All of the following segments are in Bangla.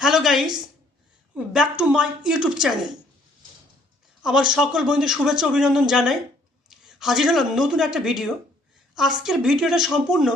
Hello guys back to my YouTube channel আমার সকল বন্ধুদের শুভেচ্ছা অভিনন্দন জানাই। হাজির হলাম নতুন একটা ভিডিও আজকের ভিডিওটা সম্পূর্ণ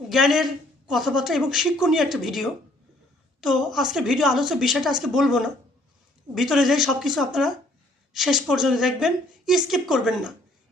জ্ঞানের কথাবার্তা এবং শিক্ষণীয় একটা ভিডিও তো আজকের ভিডিও আলোচ্য বিষয়টা আজকে বলব না। ভিতরে যাই সব কিছু আপনারা শেষ পর্যন্ত দেখবেন স্কিপ করবেন না।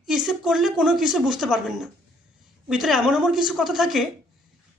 স্কিপ করলে কোনো কিছু বুঝতে পারবেন না। ভিতরে এমন এমন কিছু কথা থাকে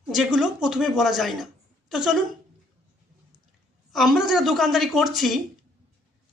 যেগুলো প্রথমে বলা যায় না। তো চলুন আমরা যারা দোকানদারি করছি,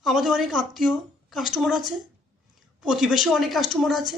আমাদের অনেক আত্মীয় কাস্টমার আছে, প্রতিবেশী অনেক কাস্টমার আছে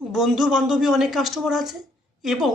বন্ধু বান্ধবী অনেক কাস্টমার আছে এবং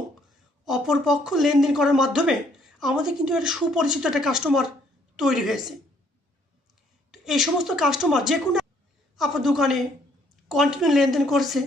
অপর পক্ষ লেনদেন করার মাধ্যমে আমাদের কিন্তু একটা সুপরিচিত একটা কাস্টমার তৈরি হয়েছে। তো এই সমস্ত কাস্টমার যে কোনো আপনার দোকানে কন্টিনিউ লেনদেন করছে,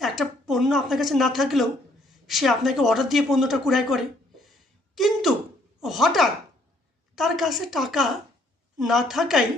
একটা পণ্য আপনার কাছে না থাকলেও সে আপনাকে অর্ডার দিয়ে পণ্যটা ক্রয় করে। কিন্তু হঠাৎ তার কাছে টাকা না থাকায়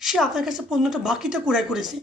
সে আপনার কাছে পণ্যটা বাকিতে ক্রয় করেছে।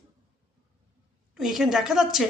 তো এখানে দেখা যাচ্ছে,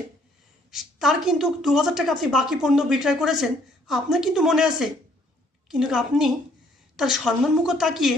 তার কিন্তু দু হাজার টাকা আপনি বাকি পণ্য বিক্রয় করেছেন, আপনার কিন্তু মনে আছে। কিন্তু আপনি তার সম্মানমুখ তাকিয়ে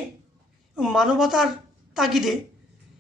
মানবতার তাগিদে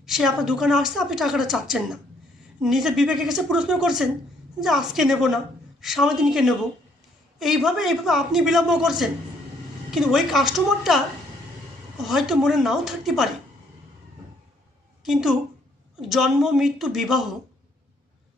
সে আপনার দোকানে আসছে আপনি টাকাটা চাচ্ছেন না। নিজের বিবেকের কাছে প্রশ্ন করছেন যে আজকে নেব না, সামনের দিনকে নেব। এইভাবে এইভাবে আপনি বিলম্ব করছেন। কিন্তু ওই কাস্টমারটা হয়তো মনে নাও থাকতে পারে। কিন্তু জন্ম, মৃত্যু, বিবাহ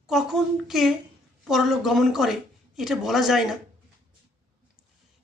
কখন কে পরলোক গমন করে এটা বলা যায় না।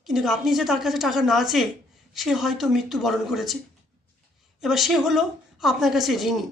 কিন্তু আপনি যে তার কাছে টাকা না আছে সে হয়তো মৃত্যুবরণ করেছে। এবার সে হলো আপনার কাছে ঋণী।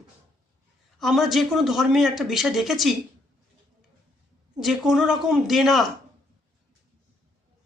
আমরা যে কোনো ধর্মে একটা বিষয় দেখেছি, যে কোনো রকম দেনা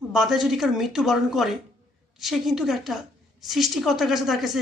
বাধা যদি কারও মৃত্যুবরণ করে সে কিন্তু একটা সৃষ্টিকর্তার কাছে তার কাছে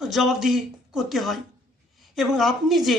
জবাবদিহি করতে হয়। এবং আপনি যে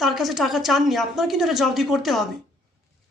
তার কাছে টাকা চাননি, আপনার কিন্তু এটা জবাবদিহি করতে হবে।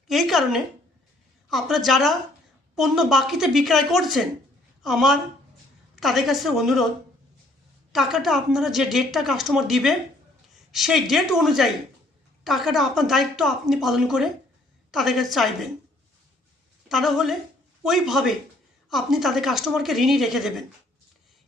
এই কারণে আপনারা যারা পণ্য বাকিতে বিক্রয় করছেন, আমার তাদের কাছে অনুরোধ, টাকাটা আপনারা যে ডেটটা কাস্টমার দিবে, সেই ডেট অনুযায়ী টাকাটা আপনার দায়িত্ব আপনি পালন করে তাদের কাছে চাইবেন। তা হলে ওইভাবে আপনি তাদের কাস্টমারকে ঋণই রেখে দেবেন।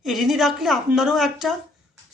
এই ঋণই রাখলে আপনারও একটা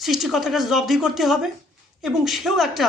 সৃষ্টিকর্তার কাছে জবাবদিহি করতে হবে এবং সেও একটা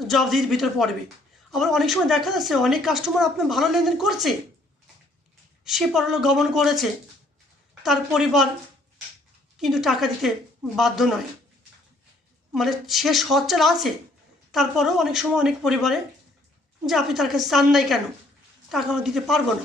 জবাবদিহির ভিতরে পড়বে। আবার অনেক সময় দেখা যাচ্ছে অনেক কাস্টমার আপনার ভালো লেনদেন করছে, সে পরলোক গমন করেছে, তার পরিবার কিন্তু টাকা দিতে বাধ্য নয়। মানে সে সচ্চার আছে, তারপরেও অনেক সময় অনেক পরিবারে যে আপনি তার কাছে চান নাই কেন, টাকা দিতে পারব না।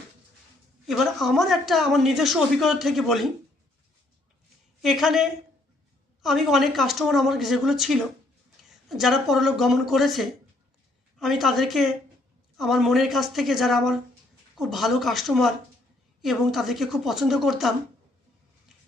এবার আমার একটা, আমার নিজস্ব অভিজ্ঞতা থেকে বলি। এখানে আমি অনেক কাস্টমার আমার যেগুলো ছিল, যারা পরলোক গমন করেছে, আমি তাদেরকে, আমার মনের কাছ থেকে যারা আমার খুব ভালো কাস্টমার এবং তাদেরকে খুব পছন্দ করতাম,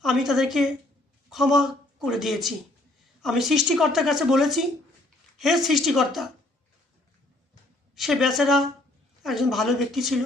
আমি তাদেরকে ক্ষমা করে দিয়েছি। আমি সৃষ্টিকর্তার কাছে বলেছি, হে সৃষ্টিকর্তা, সে বেচারা একজন ভালো ব্যক্তি ছিল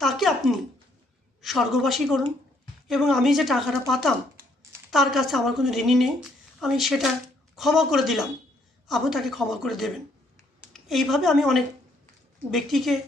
তাকে আপনি স্বর্গবাসী করুন এবং আমি যে টাকাটা পাতাম, তার কাছে আমার কোনো ঋণই নেই। আমি সেটা ক্ষমা করে দিলাম। আপনি তাকে ক্ষমা করে দেবেন। এইভাবে আমি অনেক ব্যক্তিকে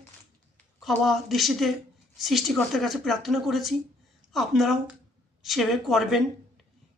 ক্ষমা দৃষ্টিতে সৃষ্টিকর্তার কাছে প্রার্থনা করেছি। আপনারাও সেভাবে করবেন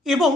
এবং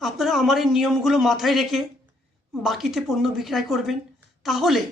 আপনারা আমার এই নিয়মগুলো মাথায় রেখে বাকিতে পণ্য বিক্রয় করবেন। তাহলে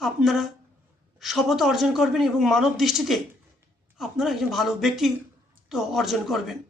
আপনারা সফলতা অর্জন করবেন এবং মানব দৃষ্টিতে আপনারা একজন ভালো ব্যক্তি তো অর্জন করবেন।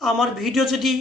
আমার ভিডিও যদি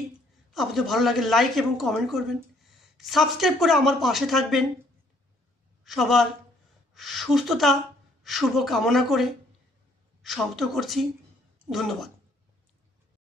আপনাদের ভালো লাগে লাইক এবং কমেন্ট করবেন। সাবস্ক্রাইব করে আমার পাশে থাকবেন। সবার সুস্থতা শুভ কামনা করে সমাপ্ত করছি। ধন্যবাদ।